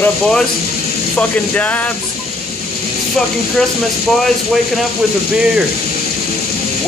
What up, boys? Fucking dabs. Fucking Christmas, boys. Waking up with a beer.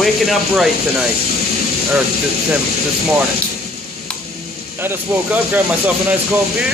Waking up right tonight. Or this, this morning. I just woke up, grabbed myself a nice cold beer.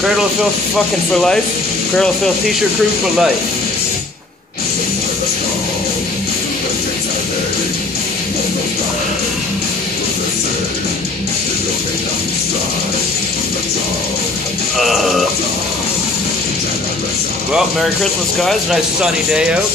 Cradle of Filth fucking for life. Cradle of Filth t-shirt crew for life. Uh, well, Merry Christmas, guys. Nice sunny day out.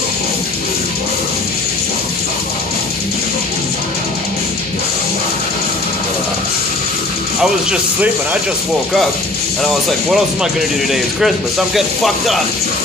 I was just sleeping. I just woke up. And I was like, what else am I going to do today? It's Christmas. I'm getting fucked up.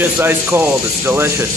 Shit's ice cold. It's delicious.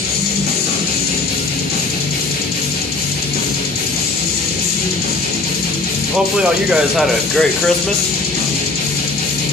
Hopefully, all you guys had a great Christmas.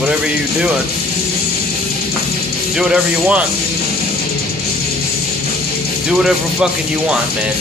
Whatever you're doing, do whatever you want. Do whatever fucking you want, man.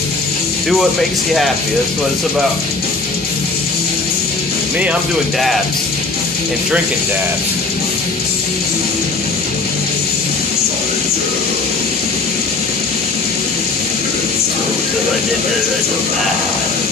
Do what makes you happy. That's what it's about. Me, I'm doing dabs and drinking dabs. to it is so bad.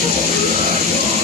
Forever.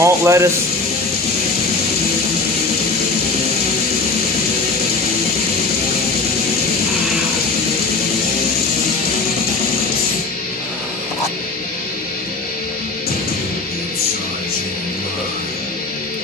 Malt lettuce.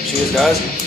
Cheers, guys.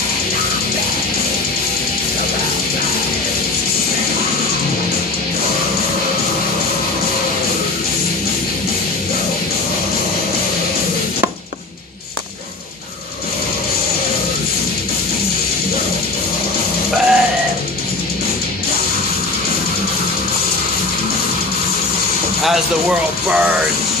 As the world burns.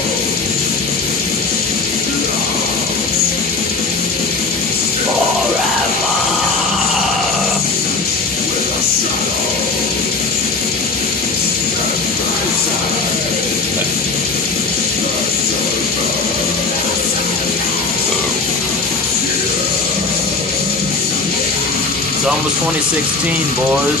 It's almost 2016, boys.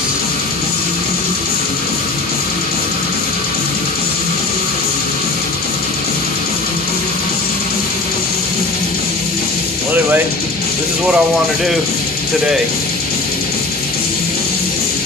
Well, anyway, this is what I want to do today.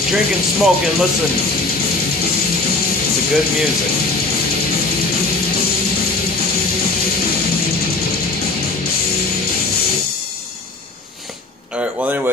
Drink and smoke and listen to good music.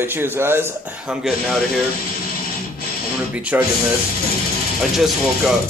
Anyway, cheers, guys. I'm getting out of here. I'm gonna be chugging this. I just woke up.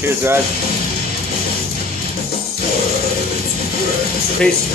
Cheers, guys. Peace.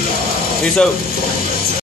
Peace out.